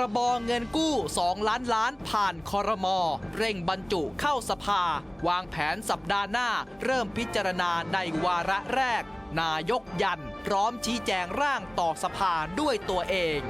รบเงินกู้ 2 ล้านล้านผ่านคอรมอเร่งบรรจุเข้าสภา วางแผนสัปดาห์หน้า เริ่มพิจารณาในวาระแรก นายกยัน พร้อมชี้แจงร่างต่อสภาด้วยตัวเอง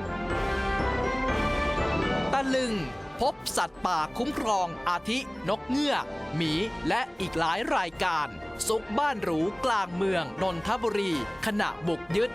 ตะลึง พบสัตว์ป่าคุ้มครองอาทิ นกเงือกหมีและอีกหลายรายการ ซุกบ้านหรูกลางเมืองนนทบุรี ขณะบุกยึด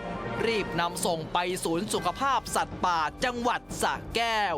รีบนำส่งไปศูนย์สุขภาพสัตว์ป่าจังหวัดสระแก้ว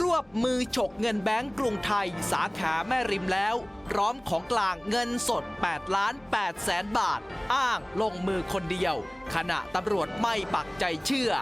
รวบมือฉกเงินแบงก์กรุงไทยสาขาแม่ริมแล้ว พร้อมของกลางเงินสด 8 ล้าน8แสนบาท อ้างลงมือคนเดียว ขณะตำรวจไม่ปักใจเชื่อ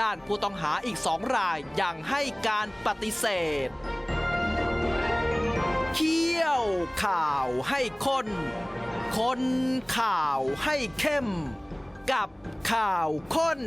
ด้านผู้ต้องหาอีกสองรายยังให้การปฏิเสธเคี่ยวข่าวให้คน คนข่าวให้เข้ม กับข่าวค้น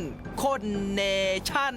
คนเนชั่น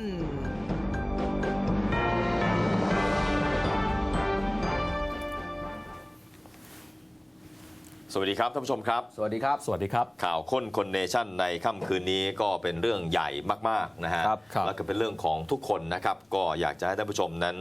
สวัสดีครับท่านผู้ชมครับ สวัสดีครับ สวัสดีครับ ข่าวค้นคนเนชั่นในค่ำคืนนี้ก็เป็นเรื่องใหญ่มากๆนะฮะครับครับ แล้วก็เป็นเรื่องของทุกคนนะครับ ก็อยากจะให้ท่านผู้ชมนั้น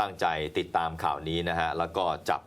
ตั้งใจติดตามข่าวนี้นะฮะแล้วก็จับ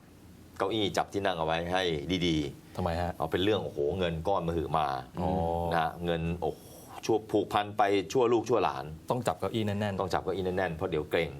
เก้าอี้จับที่นั่งเอาไว้ให้ดีทำไมฮะ ๆ เอาเป็นเรื่องโอ้โหเงินก้อนมาหือมาอ๋อ นะฮะเงินโอ้โหชั่วผูกพันไปชั่วลูกชั่วหลาน ต้องจับเก้าอี้แน่นต้องจับเก้าอี้แน่นๆเพราะเดี๋ยวเกรง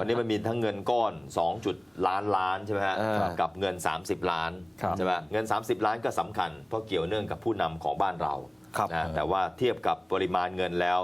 วันนี้มันมีทั้งเงินก้อน2จุดล้านล้านใช่ไหมฮะเออกับเงิน 30 ล้านครับ ใช่ไหมเงิน 30 ล้านก็สำคัญ เพราะเกี่ยวเนื่องกับผู้นำของบ้านเราครับ นะแต่ว่าเทียบกับปริมาณเงินแล้ว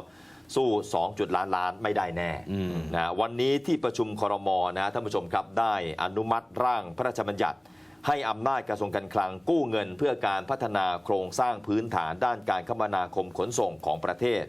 สู้ 2 จุดล้านล้านไม่ได้แน่อืมนะวันนี้ที่ประชุมครมนะท่านผู้ชมครับได้อนุมัติร่างพระราชบัญญัติ ให้อำนาจกระทรวงการคลังกู้เงิน เพื่อการพัฒนาโครงสร้างพื้นฐานด้านการคมนาคมขนส่งของประเทศ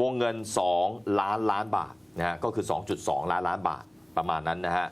วงเงิน 2 ล้านล้านบาทนะฮะก็คือ 2.2 ล้านล้านบาทประมาณนั้นนะฮะ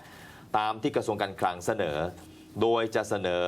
ตามที่กระทรวงการคลังเสนอ โดยจะเสนอ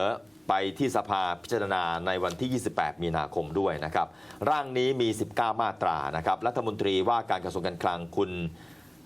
ไปที่สภาพิจารณาในวันที่ 28 มีนาคมด้วยนะครับ ร่างนี้มี 19 มาตรานะครับ รัฐมนตรีว่าการกระทรวงการคลังคุณ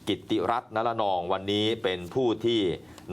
กิติรัตน์นรนองวันนี้เป็นผู้ที่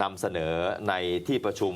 นำเสนอในที่ประชุม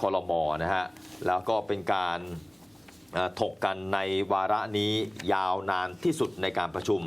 คอรมอนะฮะ แล้วก็เป็นการถกกันในวาระนี้ยาวนานที่สุดในการประชุม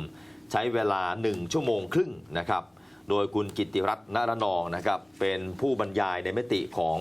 ใช้เวลา 1 ชั่วโมงครึ่งนะครับ โดยคุณกิตติรัตน์นรนองนะครับ เป็นผู้บรรยายในมิติของ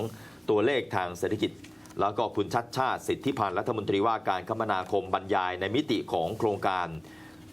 ตัวเลขทางเศรษฐกิจ แล้วก็คุณชัดชาติสิทธิพันธ์รัฐมนตรีว่าการคมนาคมบรรยายในมิติของโครงการ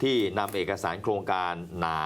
ที่นำเอกสารโครงการหนา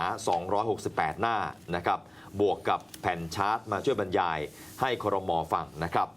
268 หน้านะครับ บวกกับแผ่นชาร์ตมาช่วยบรรยายให้ครมฟังนะครับ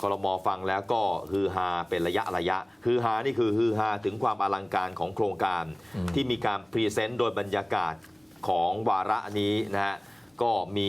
ครมฟังแล้วก็ฮือฮาเป็นระยะระยะฮือฮานี่คือฮือฮาถึงความอลังการของโครงการ ที่มีการพรีเซนต์โดยบรรยากาศของวาระนี้นะฮะก็มี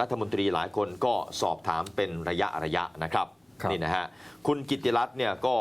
รัฐมนตรีหลายคนก็สอบถามเป็นระยะระยะนะครับครับ นี่นะฮะคุณกิติรัตน์เนี่ยก็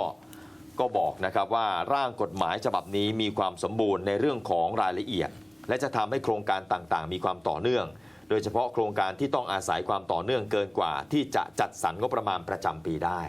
ก็บอกนะครับว่าร่างกฎหมายฉบับนี้มีความสมบูรณ์ในเรื่องของรายละเอียด และจะทำให้โครงการต่างๆ มีความต่อเนื่อง โดยเฉพาะโครงการที่ต้องอาศัยความต่อเนื่องเกินกว่า ที่จะจัดสรรงบประมาณประจำปีได้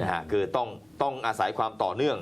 นะฮะคือต้องต้องอาศัยความต่อเนื่อง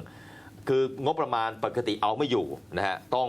คืองบประมาณปกติเอาไม่อยู่นะฮะต้อง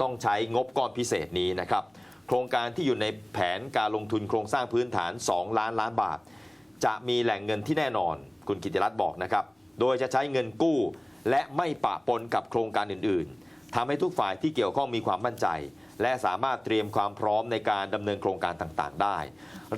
ต้องใช้งบก้อนพิเศษนี้นะครับโครงการที่อยู่ในแผนการลงทุนโครงสร้างพื้นฐาน 2 ล้านล้านบาท จะมีแหล่งเงินที่แน่นอน คุณกิติรัตน์บอกนะครับ โดยจะใช้เงินกู้ และไม่ปะปนกับโครงการอื่น ๆทำให้ทุกฝ่ายที่เกี่ยวข้องมีความมั่นใจ และสามารถเตรียมความพร้อมในการดำเนินโครงการต่าง ๆ ได้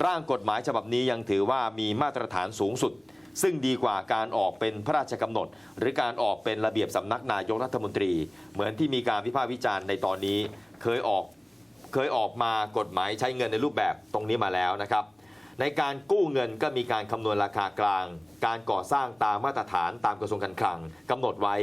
ร่างกฎหมายฉบับนี้ยังถือว่ามีมาตรฐานสูงสุด ซึ่งดีกว่าการออกเป็นพระราชกำหนด หรือการออกเป็นระเบียบสำนักนายกรัฐมนตรี เหมือนที่มีการวิพากษ์วิจารณ์ในตอนนี้ เคยออกเคยออกมากฎหมายใช้เงินในรูปแบบตรงนี้มาแล้วนะครับ ในการกู้เงินก็มีการคำนวณราคากลาง การก่อสร้างตามมาตรฐานตามกระทรวงการคลังกำหนดไว้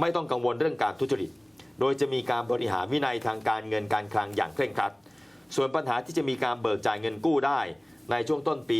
ไม่ต้องกังวลเรื่องการทุจริต โดยจะมีการบริหารวินัยทางการเงินการคลังอย่างเคร่งครัด ส่วนปัญหาที่จะมีการเบิกจ่ายเงินกู้ได้ ในช่วงต้นปี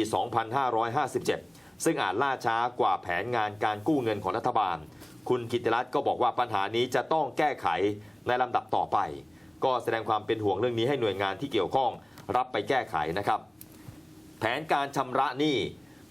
2557 ซึ่งอาจล่าช้ากว่าแผนงานการกู้เงินของรัฐบาล คุณกิตติรัตน์ก็บอกว่าปัญหานี้จะต้องแก้ไขในลำดับต่อไป ก็แสดงความเป็นห่วงเรื่องนี้ให้หน่วยงานที่เกี่ยวข้องรับไปแก้ไขนะครับ แผนการชำระหนี้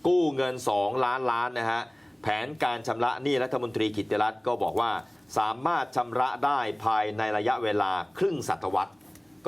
กู้เงิน 2 ล้านล้านนะฮะแผนการชำระหนี้รัฐมนตรีกิตติรัตน์ก็บอกว่าสามารถชำระได้ภายในระยะเวลาครึ่งศตวรรษ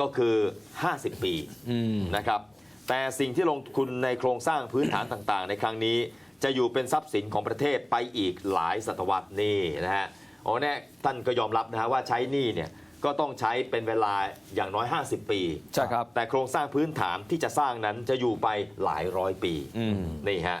ก็คือ 50 ปีอืมนะครับแต่สิ่งที่ลงทุนในโครงสร้างพื้นฐานต่างๆ ในครั้งนี้ จะอยู่เป็นทรัพย์สินของประเทศไปอีกหลายศตวรรษนี่นะฮะโอ้แน่ท่านก็ยอมรับนะฮะว่าใช้หนี้เนี่ย ก็ต้องใช้เป็นเวลาอย่างน้อย 50 ปี ใช่ครับ แต่โครงสร้างพื้นฐานที่จะสร้างนั้นจะอยู่ไปหลายร้อยปีอืม นี่ฮะ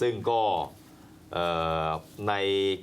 ซึ่งก็เอ่อใน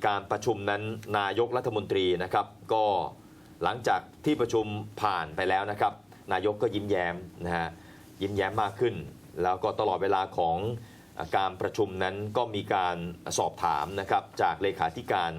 การประชุมนั้นนายกรัฐมนตรีนะครับ ก็หลังจากที่ประชุมผ่านไปแล้วนะครับ นายกก็ยิ้มแย้มนะฮะยิ้มแย้มมากขึ้น แล้วก็ตลอดเวลาของการประชุมนั้นก็มีการสอบถามนะครับจากเลขาธิการ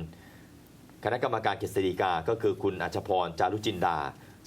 คณะกรรมการกฤษฎีกา ก็คือคุณอัชพรจารุจินดา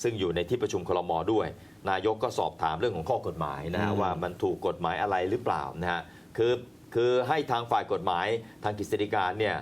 ซึ่งอยู่ในที่ประชุมคลมด้วย นายกก็สอบถามเรื่องของข้อกฎหมายนะฮะอืมว่ามันถูกกฎหมายอะไรหรือเปล่านะฮะคือคือให้ทางฝ่ายกฎหมายทางกฤษฎีกาเนี่ย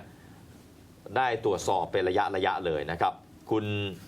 ได้ตรวจสอบเป็นระยะระยะเลยนะครับ คุณ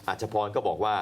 อัชพรก็บอกว่า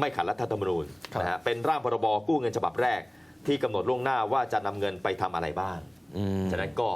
ไม่ขัดรัฐธรรมนูญครับนะฮะเป็นร่างพรบกู้เงินฉบับแรก ที่กำหนดล่วงหน้าว่าจะนำเงินไปทำอะไรบ้างอืมฉะนั้นก็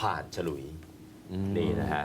ผ่านฉลุยอืมนี่นะฮะ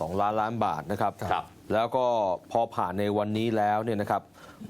สองล้านล้านบาทนะครับ ครับ แล้วก็พอผ่านในวันนี้แล้วเนี่ยนะครับ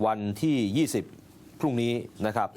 วันที่ 20 พรุ่งนี้นะครับ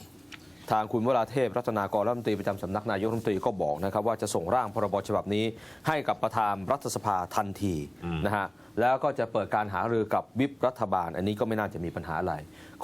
ทางคุณวราเทพรัตนากรรัฐมนตรีประจำสำนักนายกรัฐมนตรีก็บอกนะครับว่าจะส่งร่างพรบฉบับนี้ให้กับประธานรัฐสภาทันทีอืมนะฮะแล้วก็จะเปิดการหารือกับวิปรัฐบาล อันนี้ก็ไม่น่าจะมีปัญหาอะไร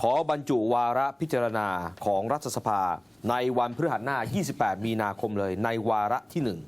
ขอบรรจุวาระพิจารณาของรัฐสภาในวันพฤหัสหน้า 28 มีนาคมเลย ในวาระที่หนึ่ง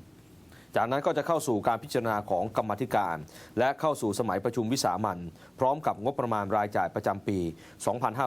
จากนั้นก็จะเข้าสู่การพิจารณาของกรรมาธิการ และเข้าสู่สมัยประชุมวิสามันพร้อมกับงบประมาณรายจ่ายประจำปี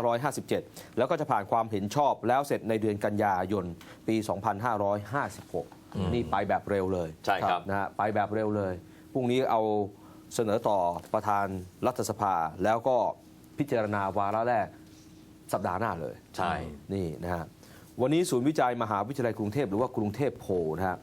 2557 แล้วก็จะผ่านความเห็นชอบแล้วเสร็จในเดือนกันยายนปี 2556 นี่ไปแบบเร็วเลยใช่ครับนะฮะไปแบบเร็วเลยพรุ่งนี้เอาเสนอต่อประธานรัฐสภาแล้วก็พิจารณาวาระแรกสัปดาห์หน้าเลย ใช่ นี่นะฮะ วันนี้ศูนย์วิจัยมหาวิทยาลัยกรุงเทพหรือว่ากรุงเทพโพลนะฮะ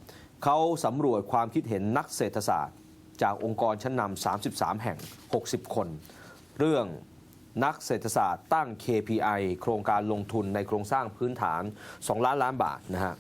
เขาสำรวจความคิดเห็นนักเศรษฐศาสตร์ จากองค์กรชั้นนำ 33 แห่ง 60 คน เรื่องนักเศรษฐศาสตร์ตั้ง KPI โครงการลงทุนในโครงสร้างพื้นฐาน 2 ล้านล้านบาทนะฮะ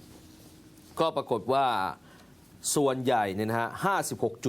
ก็ปรากฏว่าส่วนใหญ่เนี่ยนะฮะ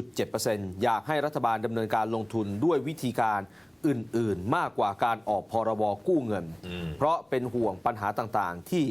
56.7%อยากให้รัฐบาลดำเนินการลงทุนด้วยวิธีการอื่น ๆ มากกว่าการออกพรบกู้เงินอืมเพราะเป็นห่วงปัญหาต่าง ๆ ที่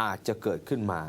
อาจจะเกิดขึ้นมา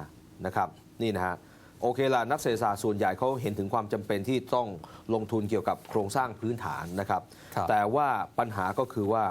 นะครับ นี่นะฮะ โอเคละนักเศรษฐศาสตร์ส่วนใหญ่เขาเห็นถึงความจำเป็นที่ต้องลงทุนเกี่ยวกับโครงสร้างพื้นฐานนะครับครับ แต่ว่าปัญหาก็คือว่า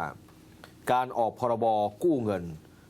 การออกพรบกู้เงิน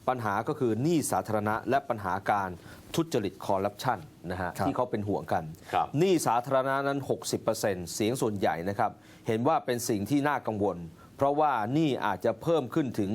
ปัญหาก็คือหนี้สาธารณะ และปัญหาการทุจริตคอร์รัปชันนะฮะครับที่เขาเป็นห่วงกันครับหนี้สาธารณะนั้น 60%เสียงส่วนใหญ่นะครับ เห็นว่าเป็นสิ่งที่น่ากังวล เพราะว่าหนี้อาจจะเพิ่มขึ้นถึง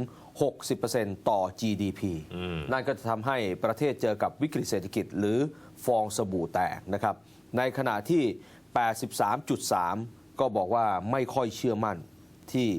60%ต่อ GDP อืมนั่นก็จะทำให้ประเทศเจอกับวิกฤตเศรษฐกิจหรือ ฟองสบู่แตกนะครับ ในขณะที่ 83.3 ก็บอกว่าไม่ค่อยเชื่อมั่นที่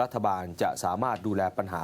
รัฐบาลจะสามารถดูแลปัญหา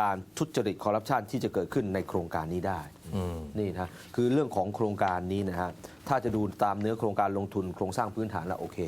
การทุจริตคอร์รัปชันที่จะเกิดขึ้นในโครงการนี้ได้อืมนี่นะคือเรื่องของโครงการนี้นะฮะถ้าจะดูตามเนื้อโครงการลงทุนโครงสร้างพื้นฐานแล้วโอเค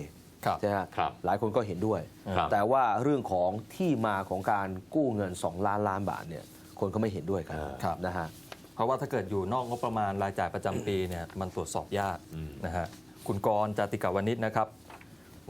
ครับใช่ไหมฮะครับหลายคนก็เห็นด้วยครับแต่ว่าเรื่องของที่มาของการกู้เงิน 2 ล้านล้านบาทเนี่ยคนก็ไม่เห็นด้วยกันครับนะฮะ เพราะว่าถ้าเกิดอยู่นอกงบประมาณรายจ่ายประจำปีเนี่ยมันตรวจสอบยากอืม นะฮะคุณกรณ์จาติกาวนิชนะครับ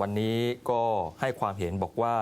วันนี้ก็ให้ความเห็นบอกว่า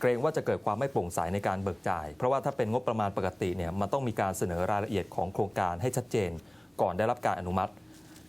เกรงว่าจะเกิดความไม่โปร่งใสในการเบิกจ่าย เพราะว่าถ้าเป็นงบประมาณปกติเนี่ยมันต้องมีการเสนอรายละเอียดของโครงการให้ชัดเจน ก่อนได้รับการอนุมัติ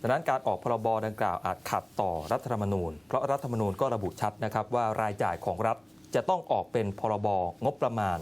ดังนั้นการออกพรบดังกล่าวอาจขัดต่อรัฐธรรมนูญ เพราะรัฐธรรมนูญก็ระบุชัดนะครับว่ารายจ่ายของรัฐจะต้องออกเป็นพรบงบประมาณ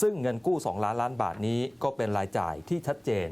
ซึ่งเงินกู้ 2 ล้านล้านบาทนี้ก็เป็นรายจ่ายที่ชัดเจน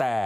แต่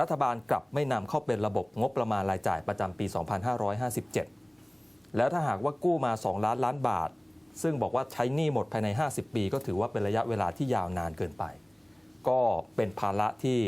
รัฐบาลกลับไม่นำเข้าเป็นระบบงบประมาณรายจ่ายประจำปี 2557 แล้วถ้าหากว่ากู้มา 2 ล้านล้านบาท ซึ่งบอกว่าใช้หนี้หมดภายใน 50 ปี ก็ถือว่าเป็นระยะเวลาที่ยาวนานเกินไป ก็เป็นภาระที่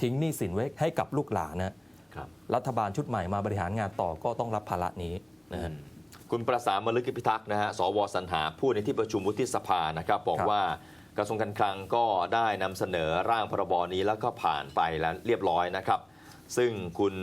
ทิ้งหนี้สินไว้ให้กับลูกหลานนะครับรัฐบาลชุดใหม่มาบริหารงานต่อก็ต้องรับภาระนี้นะฮะ คุณประสานมฤกิจพิทักษ์นะฮะ สวสรรหาพูดในที่ประชุมวุฒิสภานะครับ บอกครับว่ากระทรวงการคลังก็ได้นำเสนอร่างพรบนี้แล้วก็ผ่านไปแล้วเรียบร้อยนะครับ ซึ่งคุณ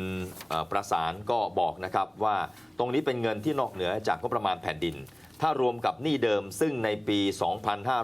เอ่อประสานก็บอกนะครับว่าตรงนี้เป็นเงินที่นอกเหนือจากงบประมาณแผ่นดิน ถ้ารวมกับหนี้เดิมซึ่งในปี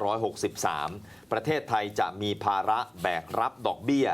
2563 ประเทศไทยจะมีภาระแบกรับดอกเบี้ย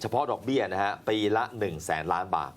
เฉพาะดอกเบี้ยนะฮะปีละ 1 0 0 0 0แสนล้านบาท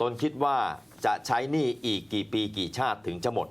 ตนคิดว่าจะใช้หนี้อีกกี่ปีกี่ชาติถึงจะหมด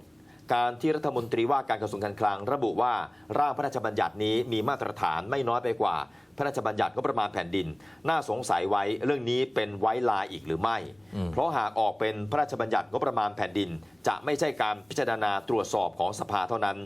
การที่รัฐมนตรีว่าการกระทรวงการคลัง ระบุว่าร่างพระราชบัญญัตินี้มีมาตรฐานไม่น้อยไปกว่า พระราชบัญญัติงบประมาณแผ่นดิน น่าสงสัยไว้เรื่องนี้เป็นไว้ลาอีกหรือไม่อืมเพราะหากออกเป็นพระราชบัญญัติงบประมาณแผ่นดิน จะไม่ใช่การพิจารณาตรวจสอบของสภาเท่านั้น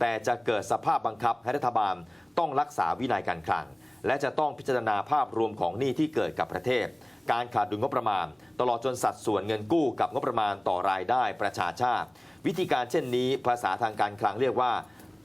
แต่จะเกิดสภาพบังคับให้รัฐบาลต้องรักษาวินัยการคลังและจะต้องพิจารณาภาพรวมของหนี้ที่เกิดกับประเทศ การขาดดุลงบประมาณ ตลอดจนสัดส่วนเงินกู้กับงบประมาณต่อรายได้ประชาชาติ วิธีการเช่นนี้ภาษาทางการคลังเรียกว่า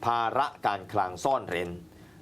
ภาระการคลังซ่อนเร้น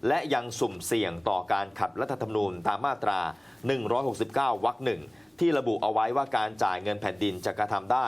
และยังสุ่มเสี่ยงต่อการขัดรัฐธรรมนูญตามมาตรา 169 วรรคหนึ่งที่ระบุเอาไว้ว่าการจ่ายเงินแผ่นดินจะกระทำได้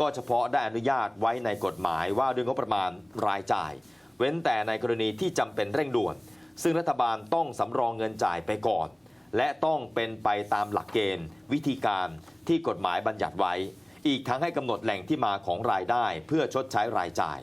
ก็เฉพาะได้อนุญาตไว้ในกฎหมายว่าด้วยงบประมาณรายจ่าย เว้นแต่ในกรณีที่จำเป็นเร่งด่วน ซึ่งรัฐบาลต้องสำรองเงินจ่ายไปก่อน และต้องเป็นไปตามหลักเกณฑ์ วิธีการที่กฎหมายบัญญัติไว้ อีกทั้งให้กำหนดแหล่งที่มาของรายได้ เพื่อชดใช้รายจ่าย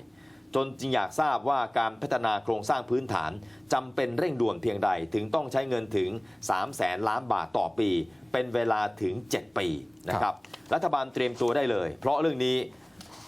จนจึงอยากทราบว่าการพัฒนาโครงสร้างพื้นฐานจำเป็นเร่งด่วนเพียงใดถึงต้องใช้เงินถึง 3 0 0แสนล้านบาทต่อปี เป็นเวลาถึง 7 ปีนะครับรัฐบาลเตรียมตัวได้เลย เพราะเรื่องนี้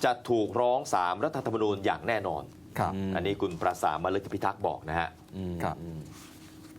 จะถูกร้องสามรัฐธรรมนูญอย่างแน่นอน ครับอืมอันนี้คุณประสานมฤคพิทักษ์บอกนะฮะอืมครับอืม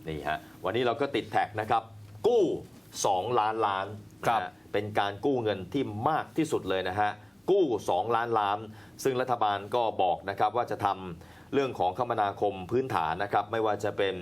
นี่ฮะ วันนี้เราก็ติดแท็กนะครับ กู้ 2 ล้านล้านครับนะฮะเป็นการกู้เงินที่มากที่สุดเลยนะฮะกู้ 2 ล้านล้าน ซึ่งรัฐบาลก็บอกนะครับว่าจะทำเรื่องของคมนาคมพื้นฐานนะครับ ไม่ว่าจะเป็น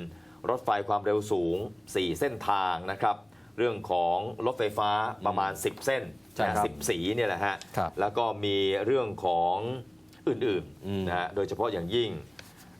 รถไฟความเร็วสูง 4 เส้นทางนะครับ เรื่องของรถไฟฟ้าประมาณ 10 เส้นใช่ครับสิบสีเนี่ยแหละฮะครับ แล้วก็มีเรื่องของอื่นอืมๆนะฮะโดยเฉพาะอย่างยิ่ง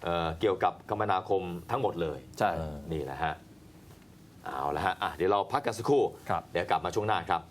เอ่อเกี่ยวกับคมนาคมทั้งหมดเลย ใช่เออนี่แหละฮะ เอาละฮะอะเดี๋ยวเราพักกันสักครู่ ครับ เดี๋ยวกลับมาช่วงหน้าครับ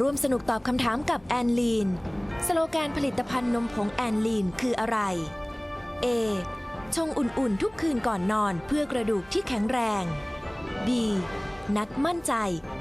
ร่วมสนุกตอบคำถามกับแอนลีน สโลแกนผลิตภัณฑ์นมผงแอนลีนคืออะไร A ชงอุ่นๆ ทุกคืนก่อนนอนเพื่อกระดูกที่แข็งแรง B นัดมั่นใจ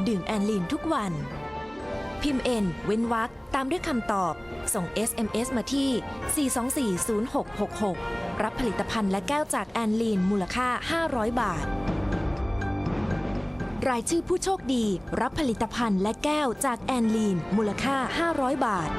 ดื่มแอนลีนทุกวัน พิมพ์ N เว้นวรรค ตามด้วยคำตอบ ส่ง SMS มาที่ 4240666 รับผลิตภัณฑ์และแก้วจากแอนลีน มูลค่า 500 บาท รายชื่อผู้โชคดี รับผลิตภัณฑ์และแก้วจากแอนลีน มูลค่า 500 บาท